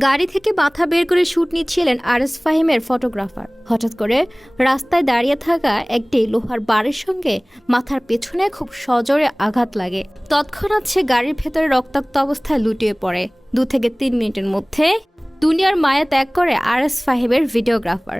গাড়ি থেকে মাথা বের করে শুট নিচ্ছিলেন আর এস ফাহিমের ফটোগ্রাফার। হঠাৎ করে রাস্তায় দাঁড়িয়ে থাকা একটি লোহার বারের সঙ্গে মাথার পেছনে খুব সজোরে আঘাত লাগে। তৎক্ষণাৎ সে গাড়ির ভেতরে রক্তাক্ত অবস্থায় লুটিয়ে পড়ে। দু থেকে তিন মিনিটের মধ্যে দুনিয়ার মায়া ত্যাগ করে আর এস ফাহিমের ভিডিওগ্রাফার।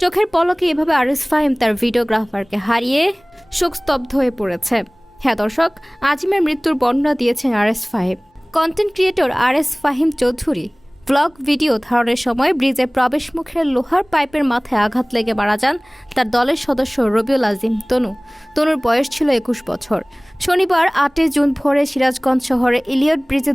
চোখের পলকে এভাবে আর এস ফাহিম তার ভিডিওগ্রাফারকে হারিয়ে শোকস্তব্ধ হয়ে পড়েছে। হ্যাঁ দর্শক, আজিমের মৃত্যুর বর্ণনা দিয়েছেন R S Fahim. Content creator R S Fahim Chowdhury. Blog video ধারণের সময় ব্রিজে প্রবেশ মুখের লোহার পাইপের মাথায় আঘাত লেগে মারা যান তার দলের সদস্য রবিউল আজিম তনু। তনুর বয়স ছিল একুশ বছর। শনিবার আটই জুন ভোরে সিরাজগঞ্জ শহরে ইলিয়ট ব্রিজে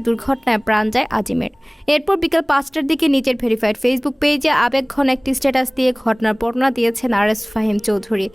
দুর্ঘটনায় প্রাণ যায় আজিমের। এরপর বিকেল পাঁচটার দিকে নিজের ভেরিফাইড ফেসবুক পেজে আবেগঘন একটি স্ট্যাটাস দিয়ে ঘটনার বর্ণনা দিয়েছেন R S Fahim Chowdhury.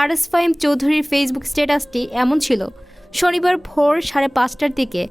R S Fahim চৌধুরীর ফেসবুক স্ট্যাটাসটি এমন ছিল, শনিবার ভোর সাড়ে পাঁচটার দিকে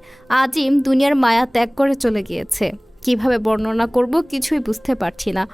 আজিম দুনিয়ার মায়া ত্যাগ করে চলে গিয়েছে। কীভাবে বর্ণনা করব কিছুই বুঝতে পারছি না।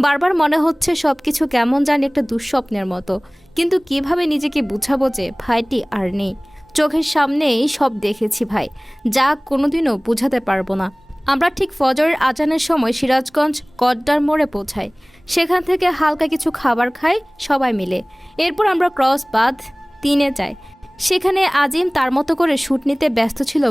বারবার মনে হচ্ছে সব কিছু কেমন জানি একটা দুঃস্বপ্নের মতো। কিন্তু কীভাবে নিজেকে বুঝাবো যে ভাইটি আর নেই? চোখের সামনেই সব দেখেছি ভাই। যা কোনোদিনও বুঝাতে পারব না। আমরা ঠিক ফজরের আজানের সময় সিরাজগঞ্জ কড্ডার মোড়ে পৌঁছাই। সেখান থেকে হালকা কিছু খাবার খাই সবাই মিলে। এরপর আমরা ক্রস বাঁধ তিনে যাই। সেখানে আজিম তার মতো করে শ্যুট নিতে ব্যস্ত ছিল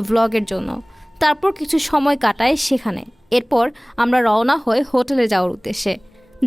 ভ্লগের জন্য। তারপর কিছু সময় কাটায় সেখানে। এরপর আমরা রওনা হয়ে হোটেলে যাওয়ার উদ্দেশ্যে।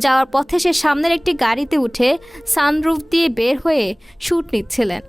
যাওয়ার পথে সে সামনের একটি গাড়িতে উঠে সানরুফ দিয়ে বের হয়ে শ্যুট নিচ্ছিলেন।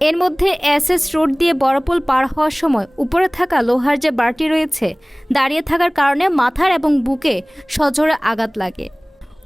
এর মধ্যে এসএস রোড দিয়ে বড়পুল পার হওয়ার সময় উপরে থাকা লোহার যে বারটি রয়েছে, দাঁড়িয়ে থাকার কারণে মাথার এবং বুকে সজোরে আঘাত লাগে।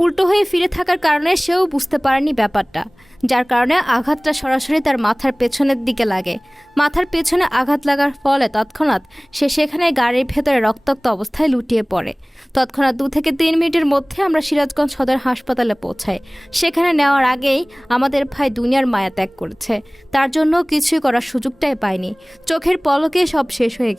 উল্টো হয়ে ফিরে থাকার কারণে সেও বুঝতে পারেনি ব্যাপারটা, যার কারণে আঘাতটা সরাসরি তার মাথার পেছনের দিকে লাগে। মাথার পেছনে আঘাত লাগার ফলে তৎক্ষণাৎ সে সেখানে গাড়ির ভেতরে রক্তাক্ত অবস্থায় লুটিয়ে পড়ে। তৎক্ষণাৎ দু থেকে তিন মিনিটের মধ্যে আমরা সিরাজগঞ্জ সদর হাসপাতালে পৌঁছাই। সেখানে নেওয়ার আগেই আমাদের ভাই দুনিয়ার মায়া ত্যাগ করেছে। তার জন্য কিছুই করার সুযোগটাই পায়নি চোখের পলকে সব শেষ হয়ে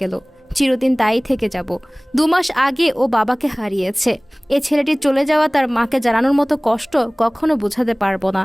গেল। চিরদিন তাই থেকে যাব। দু মাস আগে ও বাবাকে হারিয়েছে। এ ছেলেটি চলে যাওয়া তার মাকে জানানোর মতো কষ্ট কখনো বোঝাতে পারব না।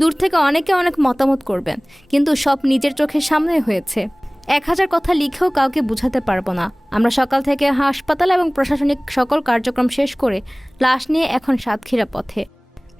দূর থেকে অনেকে অনেক মতামত করবেন, কিন্তু সব নিজের চোখের সামনে হয়েছে। এক হাজার কথা লিখেও কাউকে বোঝাতে পারব না। আমরা সকাল থেকে হাসপাতাল এবং প্রশাসনিক সকল কার্যক্রম শেষ করে লাশ নিয়ে এখন সাতক্ষীরা পথে।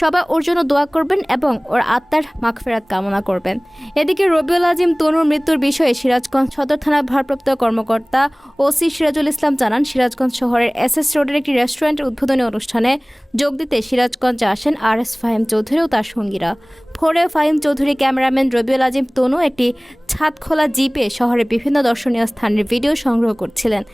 সবাই ওর জন্য দোয়া করবেন এবং ওর আত্মার মাগফেরাত কামনা করবেন। এদিকে রবিউল আজিম তনুর মৃত্যুর বিষয়ে সিরাজগঞ্জ সদর থানার ভারপ্রাপ্ত কর্মকর্তা ওসি সিরাজুল ইসলাম জানান, সিরাজগঞ্জ শহরের এস এস রোডের একটি রেস্টুরেন্টের উদ্বোধনী অনুষ্ঠানে যোগ দিতে সিরাজগঞ্জে আসেন আর এস ফাহিম চৌধুরী ও তার সঙ্গীরা। ভোরে ফাহিম চৌধুরী, ক্যামেরাম্যান রবিউল আজিম তনু একটি ছাদ খোলা জিপে শহরের বিভিন্ন দর্শনীয় স্থানের ভিডিও সংগ্রহ করছিলেন।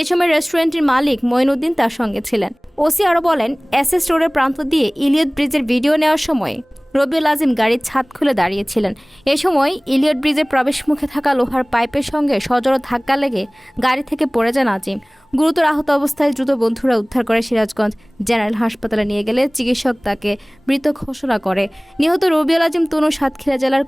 এ সময় রেস্টুরেন্টের মালিক মঈনুদ্দিন তার সঙ্গে ছিলেন। ওসি আরও বলেন এস এস রোডের প্রান্ত দিয়ে ইলিয়ট ব্রিজের ভিডিও নেওয়ার সময় রবিউল আজিম গাড়ির ছাদ খুলে দাঁড়িয়েছিলেন। এ সময় ইলিয়ট ব্রিজের প্রবেশ মুখে থাকা লোহার পাইপের সঙ্গে সজোর ধাক্কা লেগে গাড়ি থেকে পড়ে যান আজিম। গুরুতর আহত অবস্থায় দ্রুত বন্ধুরা উদ্ধার করে সিরাজগঞ্জ জেনারেল হাসপাতালে নিয়ে গেলে চিকিৎসক তাকে মৃত ঘোষণা করে। নিহত রবিউল আজিম তনু সাতক্ষীরা জেলার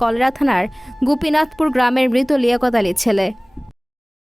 কলেরা থানার গোপীনাথপুর গ্রামের মৃত লিয়াকত আলীর ছেলে।